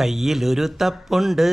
കയ്യിലൊരു തപ്പുണ്ട്.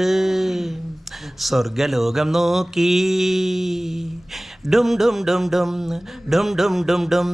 സ്വർഗലോകം നോക്കി. ഡും ഡും ഡും ഡും ഡും ഡും ഡും ഡും.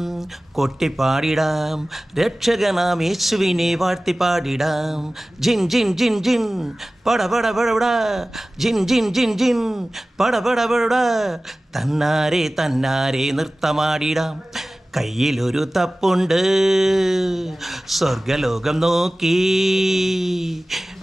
കൊട്ടിപ്പാടിടാം. രക്ഷകനാം യേശുവിനെ വാഴ്ത്തി പാടിടാം ജിൻ ജിൻ ജിൻ ജിൻ. പട പട പടപട ജിൻ ജിൻ ജിൻ ജിൻ. പട പട പടപട തന്നാരെ തന്നാരെ നൃത്തമാടിടാം. കയ്യിലൊരു തപ്പുണ്ട്. സ്വർഗലോകം നോക്കി.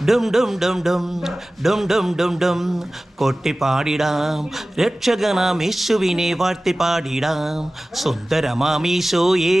ഡും ഡും ഡും ഡും ഡും ഡും ഡും ഡും. കൊട്ടി പാടിടാം രക്ഷകനാം യേശുവിനെ വാഴ്ത്തി പാടിടാം സുന്ദരമാം ഈശോയേ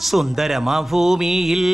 സുന്ദരമാ ഭൂമിയിൽ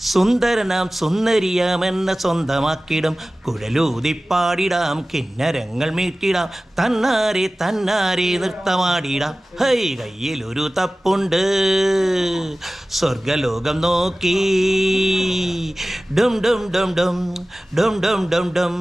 സുന്ദരനാം സുന്ദരിയാമെന്ന സ്വന്തമാക്കിടും. കുഴലൂതിപ്പാടിടാം കിന്നരങ്ങൾ മീട്ടിടാം തന്നാരെ തന്നാരെ നൃത്തമാടിടാം. ഹൈ കയ്യിലൊരു തപ്പുണ്ട്. സ്വർഗലോകം നോക്കി. ഡും ഡും ഡും ഡും ഡും ഡും ഡും ഡും.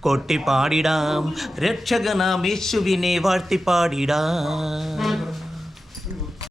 കൊട്ടി പാടിടാം രക്ഷകനാം യേശുവിനെ വാഴ്ത്തി പാടിടാം